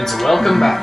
And welcome back.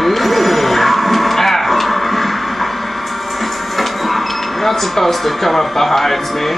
Ooh. Ah. You're not supposed to come up behind me.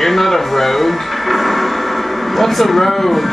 You're not a rogue. What's a rogue?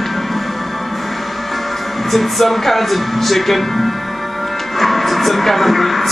Is it some kinds of chicken? Is it some kind of meat?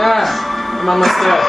Ah, I'm almost dead.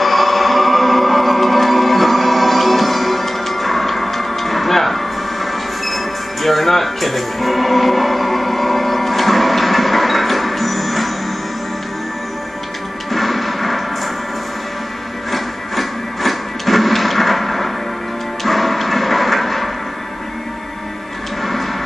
Now, you're not kidding me.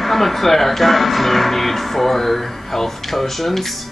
I'm a cleric, I have no need for health potions.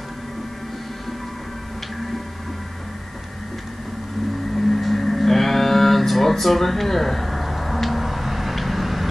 What's over here?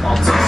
Altus.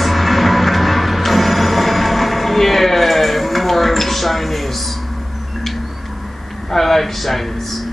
Yeah, more shinies. I like shinies.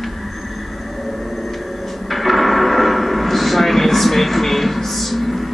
Shinies make me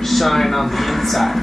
shine on the inside.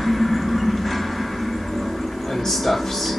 And stuffs.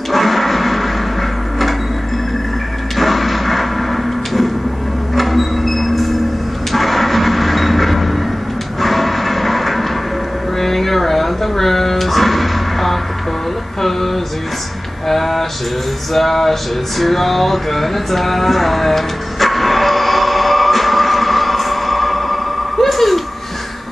Around the rose, pocket full of posies. Ashes, ashes, you're all gonna die.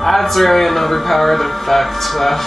That's really an overpowered effect, though.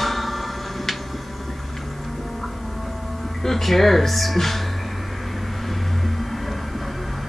Who cares?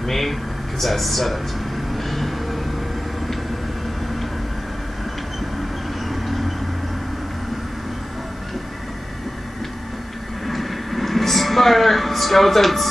Me? Because I said it. Spider skeletons.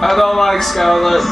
I don't like skeletons.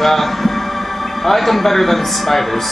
Well, I like them better than spiders.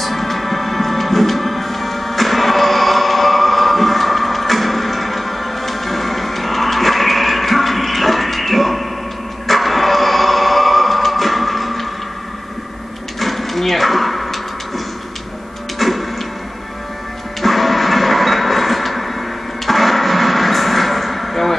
Yeah.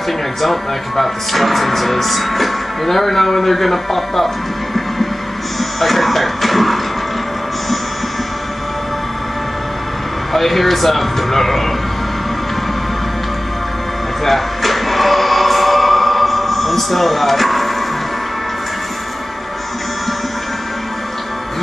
Thing I don't like about the skeletons is you never know when they're gonna pop up. Like right there. All you hear is a like that. I'm still alive.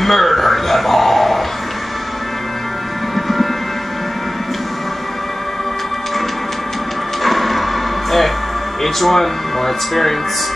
Murder them all. Each one more experience.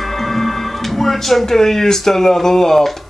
Which I'm gonna use to level up.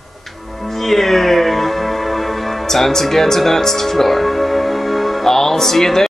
Yay! Time to get to the next floor. I'll see you there.